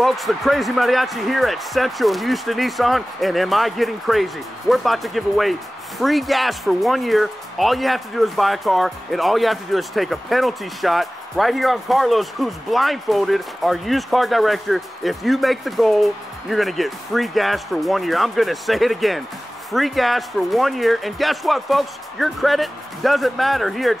Folks, the Crazy Mariachi here at Central Houston Nissan, and am I getting crazy? We're about to give away free gas for one year. All you have to do is buy a car, and all you have to do is take a penalty shot right here on Carlos, who's blindfolded, our used car director. If you make the goal, you're gonna get free gas for one year. I'm gonna say it again. Free gas for one year. And guess what, folks? Your credit doesn't matter here at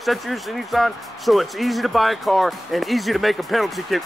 Central Houston Nissan, so it's easy to buy a car and easy to make a penalty kick.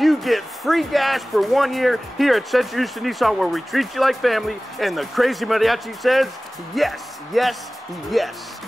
You get free gas for one year here at Central Houston Nissan where we treat you like family and the Crazy Mariachi says yes, yes, yes.